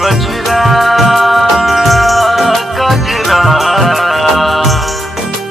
गजरा गजरा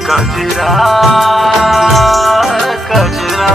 गजरा। गजरा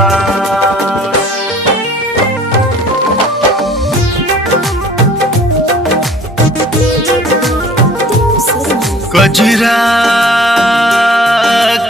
कजरा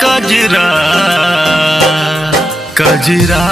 कजरा कजरा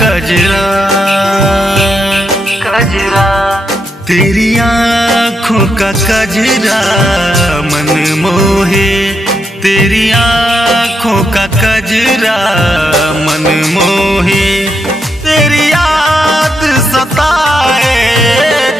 कजरा कजरा तेरी आँखों का कजरा मन मोहे। तेरी आँखों का कजरा मन मोहे। तेरी याद सताए,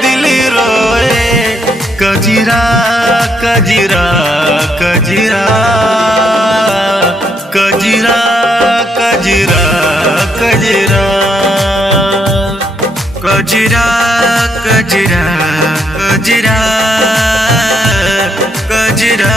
दिल रोए। कजरा कजरा कजरा कजरा कजरा कजरा। कजरा कजरा कजरा कजरा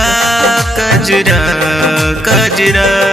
कजरा कजरा।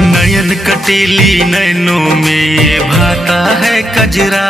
नयन कटीली नैनों में ये भाता है कजरा।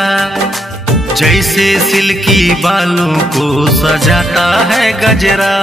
जैसे सिल्की बालों को सजाता है गजरा।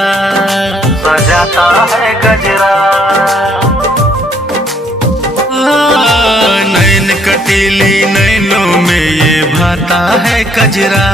सजाता है गजरा। नैन कटीली नैनों में ये भाता है कजरा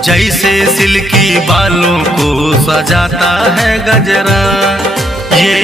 जैसे सिल्की बालों को सजाता है गजरा। ये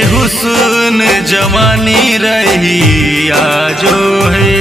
हुस्न जवानी रही आजो है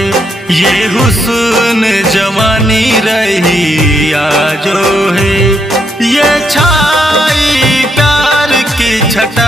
ये हुस्न जवानी रही आजो है ये छाई प्यार की छटा।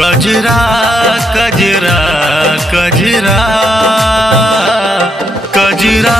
कजरा कजरा कजरा। कजरा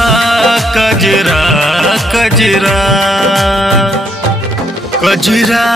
कजरा कजरा। कजरा।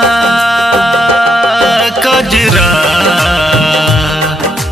कजरा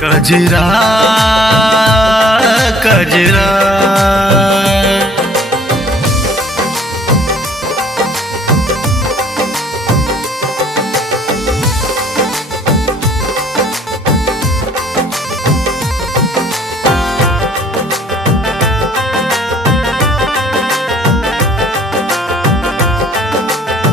कजरा कजरा।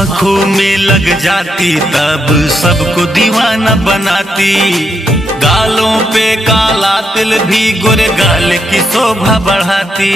आँखों में लग जाती तब सबको दीवाना बनाती। गालों पे काला तिल भी गुर गाल की शोभा बढ़ाती।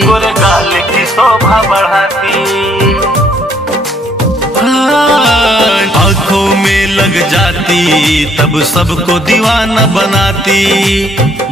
गुर गाल की शोभा बढ़ाती। आँखों में लग जाती तब सबको दीवाना बनाती।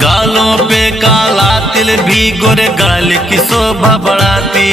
गालों पे काला तिल भी गुर गाल की शोभा बढ़ाती।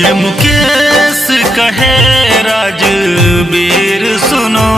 ये मुकेश कहे राजवीर सुनो।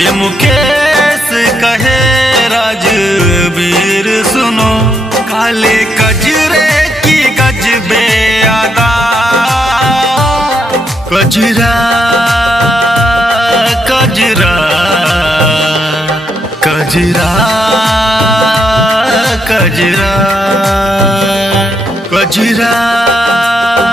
ये मुकेश कहे राजवीर सुनो। काले कजरे की गजबे आदा कजरा कजरा कजरा कजरा कजरा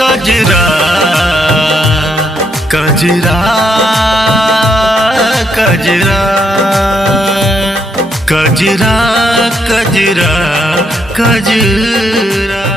कजरा। कजरा कजरा कजरा कजरा कजरा।